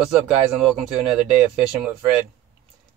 What's up guys and welcome to another day of fishing with Fred.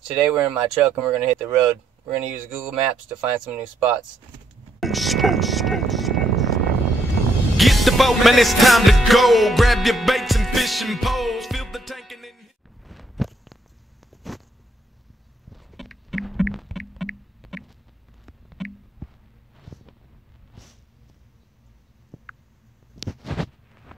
Today we're in my truck and we're going to hit the road. We're going to use Google Maps to find some new spots. Get the boat, man, it's time to go. Grab your baits and fishing poles. Fill the tank and then...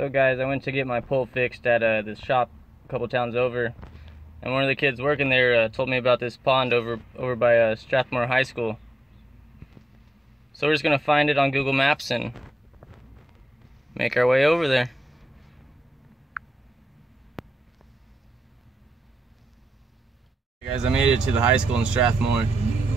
So guys, I went to get my pole fixed at uh, this shop a couple towns over. And one of the kids working there uh, told me about this pond over over by uh, Strathmore High School. So we're just gonna find it on Google Maps and make our way over there. Hey guys, I made it to the high school in Strathmore.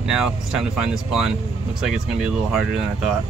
Now it's time to find this pond. Looks like it's gonna be a little harder than I thought.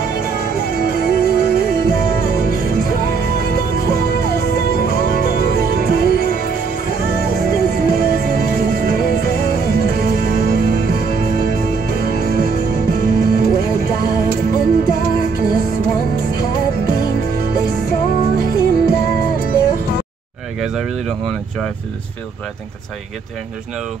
Drive through this field, but I think that's how you get there. There's no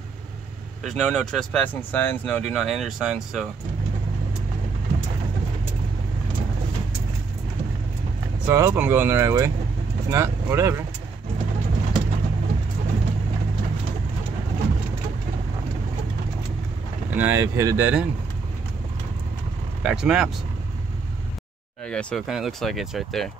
there's no no trespassing signs, no do not enter signs, so So I hope I'm going the right way. If not, whatever. And I've hit a dead end. Back to maps. Alright guys, so it kinda looks like it's right there.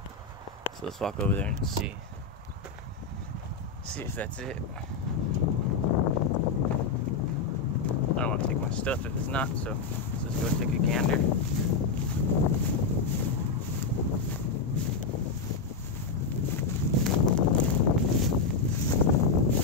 So let's walk over there and see. That's it. I don't want to take my stuff if it's not, so let's just go take a gander.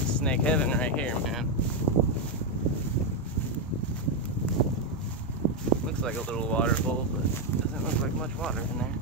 Snake heaven right here, man. Looks like a little water waterfall, but doesn't look like much water in there.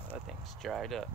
Oh, that thing's dried up.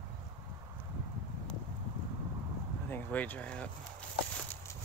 That thing's way dried up.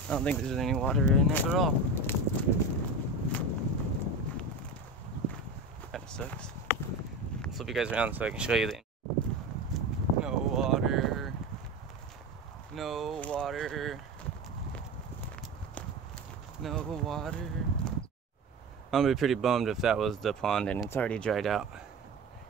I don't think there's any water in it at all. Kinda sucks. Let's flip you guys around so I can show you the. No water. No water. No water. I'm gonna be pretty bummed if that was the pond and it's already dried out.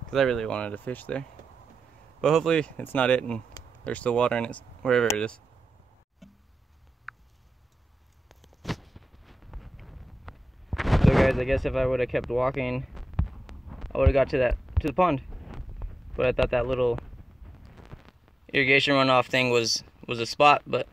Because I really wanted to fish there. But hopefully it's not it and there's still water in it wherever it is. So guys, I guess if I would have kept walking, I would have got to that to the pond. But I thought that little irrigation runoff thing was was a spot, but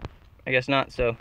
I guess not. So I'm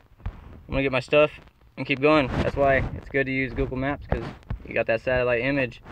gonna get my stuff and keep going. That's why it's good to use Google Maps because you got that satellite image.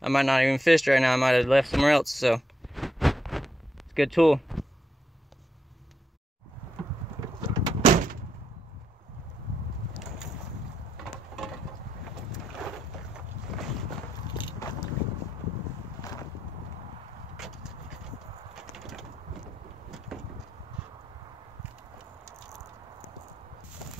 I might not even fished right now. I might have left somewhere else. So good tool.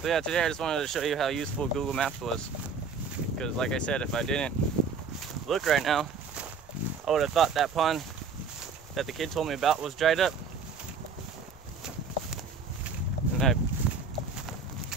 So yeah, today I just wanted to show you how useful Google Maps was. Because like I said, if I didn't look right now, I would have thought that pond that the kid told me about was dried up. And I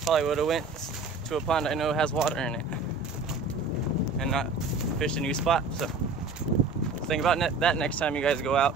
probably would have went to a pond I know has water in it. And not fished a new spot, so think about that next time you guys go out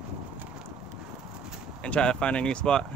and try to find a new spot.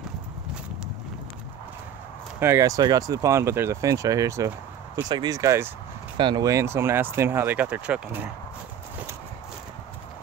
All right, guys. So I got to the pond, but there's a finch right here. So looks like these guys found a way in. So I'm gonna ask them how they got their truck in there.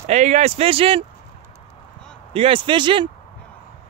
Hey, you guys fishing? You guys fishing?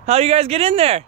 How do you guys get in there?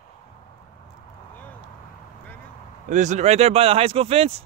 This is right there by the high school fence?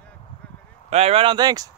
All right, right on, thanks.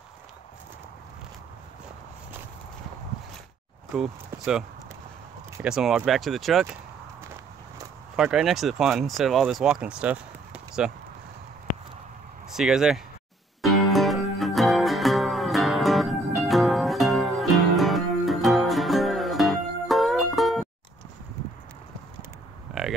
Cool, so I guess I'm gonna walk back to the truck, park right next to the pond instead of all this walking stuff. So, see you guys there.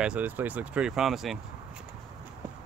Guys, so this place looks pretty promising.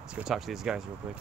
Let's go talk to these guys real quick.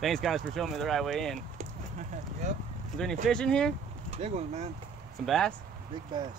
Thanks, guys, for showing me the right way in. Yep. Is there any fish in here? Big one, man. Some bass? Big bass.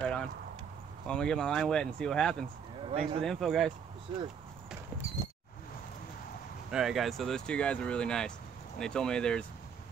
Right on. Well, I'm gonna get my line wet and see what happens. Yeah, Thanks right for the info, guys. Yes, sir. All right, guys. So those two guys are really nice, and they told me there's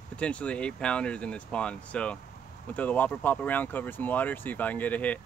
potentially eight pounders in this pond. So I'm gonna throw the whopper plopper around, cover some water, see if I can get a hit.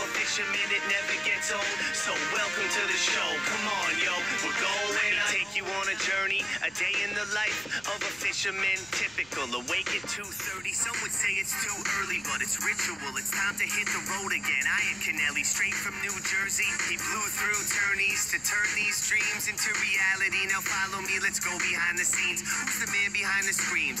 Fisherman, it never gets old. So welcome to the show. Come on, yo, we're going. Let me take you on a journey, a day in the life of a fisherman. Typical, awake at 2:30. Some would say it's too early, but it's ritual. It's time to hit the road again. I am Kennelly, straight from New Jersey. He blew through turnies to turn these dreams into reality. Now follow me, let's go behind the scenes. Who's the man behind the screams?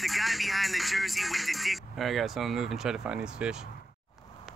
The guy behind the jersey with the dick. All right, guys. So I'm and try to find these fish.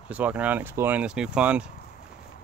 Just walking around exploring this new pond,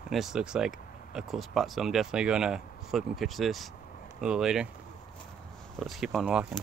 and this looks like a cool spot. So I'm definitely gonna flip and pitch this a little later. But let's keep on walking.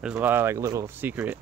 There's a lot of like little secret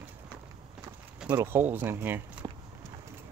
little holes in here.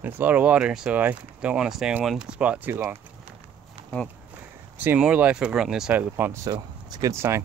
There's a lot of water, so I don't want to stay in one spot too long. Oh, I'm seeing more life over on this side of the pond, so it's a good sign.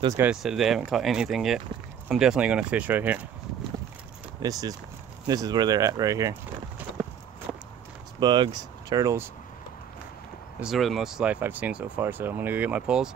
Those guys said they haven't caught anything yet. I'm definitely gonna fish right here. This is this is where they're at right here. It's bugs, turtles. This is where the most life I've seen so far, so I'm gonna go get my poles.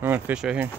We're gonna fish right here.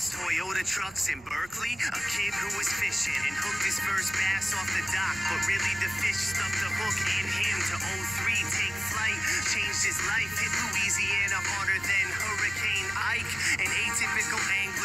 Toyota trucks in Berkeley. A kid who was fishing and hooked his first bass off the dock. But really, the fish stuck the hook in him to 03, take flight. Changed his life, hit Louisiana harder than Hurricane Ike. An atypical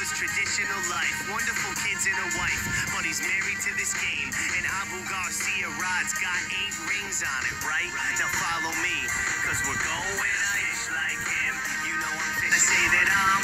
angler's traditional life. Wonderful kids and a wife, but he's married to this game. And Abu Garcia rod's got eight rings on it, right? Now follow me, cause we're going fish like him. You know I'm fishing. I say that I'm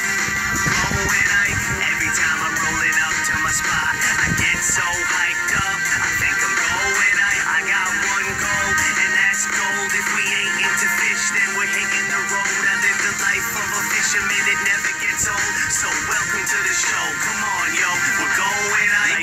going hype. Every time I'm rolling up to my spot, I get so hyped up. I think I'm going hype. I got one goal, and that's gold. If we ain't into fish, then we're hitting the road. I live the life of a fisherman, it never gets old. So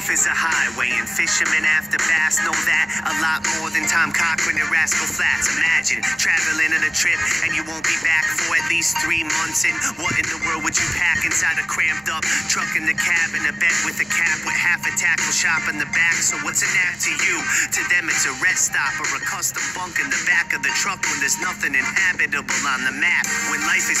Life is a highway, and fishermen after bass know that a lot more than Tom Cochrane and Rascal Flatts. Imagine traveling on a trip, and you won't be back for at least three months. And what in the world would you pack inside a cramped up truck in the cab in a bed with a cap with half a tackle shop in the back? So what's a nap to you? To them, it's a rest stop or a custom bunk in the back of the truck when there's nothing inhabitable on the map. When life is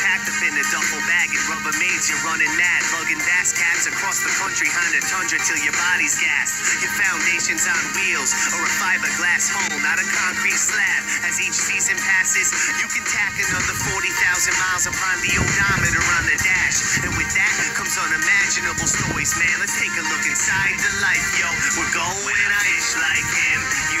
packed up in a duffel bag and rubber maids, you're running mad, lugging bass cats across the country, behind a tundra till your body's gassed. Your foundation's on wheels or a fiberglass home, not a concrete slab. As each season passes, you can tack another 40,000 miles upon the odometer on the dash. And with that comes unimaginable stories, man. Let's take a look inside the life, yo. We're going fish like him. You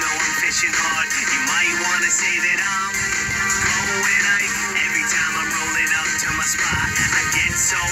know I'm fishing hard. You might wanna say that I'm going hype. Every time I'm rolling up to my spot, I get so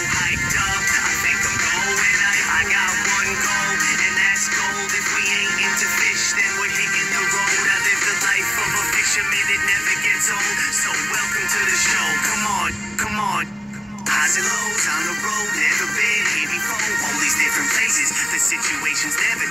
situations never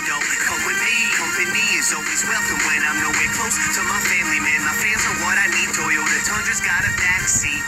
with me, company is always welcome when I'm nowhere close to my family, man. My fans are what I need. Toyota Tundra's got a backseat.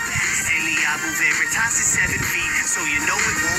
Eliabu Veritas is seven feet, so you know it won't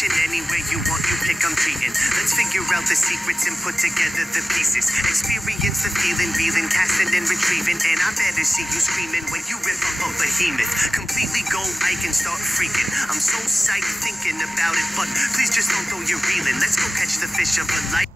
Let's anywhere you want, you pick, I'm treating. Let's figure out the secrets and put together the pieces. Experience the feeling, feeling, casting and retrieving. And I better see you screaming when you rip up a behemoth. Completely go, I can start freaking. I'm so psyched thinking about it, but please just don't throw your reeling. Let's go catch the fish of a life.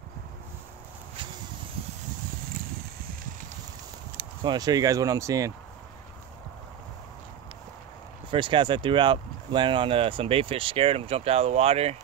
Just want to show you guys what I'm seeing. The first cast I threw out landed on uh, some bait fish, scared them, jumped out of the water.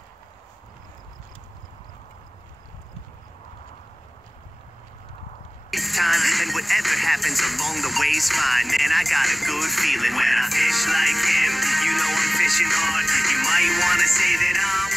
time and whatever happens along the way's fine. Man i got a good feeling when i fish like him. You know i'm fishing hard. You might want to say that i'm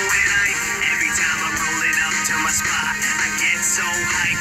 I, every time i'm rolling up to my spot i get so hyped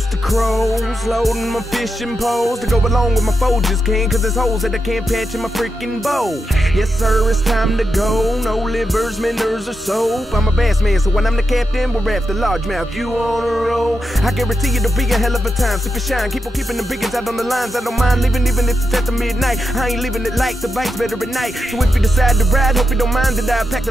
rooster crows, loading my fishing poles to go along with my Folgers can, cause there's holes that I can't patch in my freaking bowl. Yes, sir, it's time to go. No livers, minnows, or soap. I'm a bass man, so when I'm the captain, we're after largemouth. You on a roll? I guarantee it'll be a hell of a time. And shine, keep on keeping the biggins out on the lines. I don't mind leaving, even if it's after midnight. I ain't leaving it light, the bite's better at night. So if you decide to ride, hope you don't mind that I packed a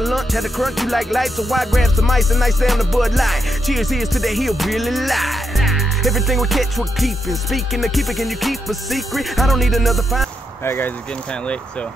lunch, had a crunch, you like light, so I grab some ice and ice down the Bud Light. Cheers, here's to the hillbilly life. Everything we catch, we're keeping. Speaking of keeping, can you keep a secret? I don't need another fine. Alright guys, it's getting kind of late, so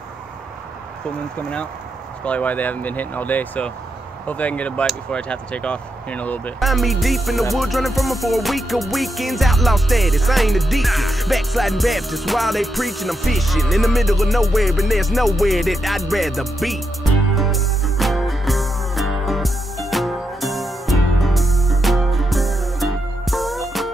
full moon's coming out. That's probably why they haven't been hitting all day, so hopefully I can get a bite before I have to take off here in a little bit. Find me deep in the woods, running from them for a week of weekends. Outlaw status, I ain't a deacon. Backsliding Baptist while they preaching, I'm fishing in the middle of nowhere, and there's nowhere that I'd rather be.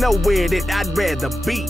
Nowhere that I'd rather be.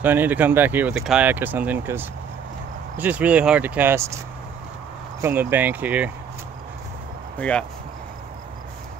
So I need to come back here with a kayak or something because it's just really hard to cast from the bank here. We got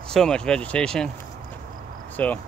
so much vegetation. So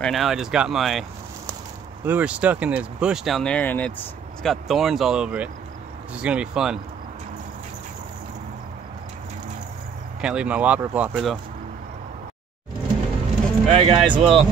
right now I just got my lure stuck in this bush down there and it's it's got thorns all over it. This is gonna be fun. Can't leave my whopper plopper though. Alright guys, well,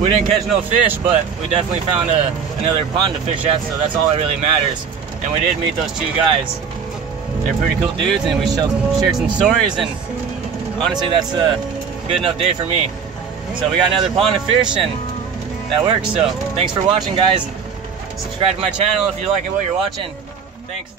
we didn't catch no fish, but we definitely found a, another pond to fish at, so that's all that really matters. And we did meet those two guys. They're pretty cool dudes, and we shared some stories, and honestly, that's a good enough day for me. So we got another pond of fish, and that works. So thanks for watching, guys. Subscribe to my channel if you're liking what you're watching. Thanks.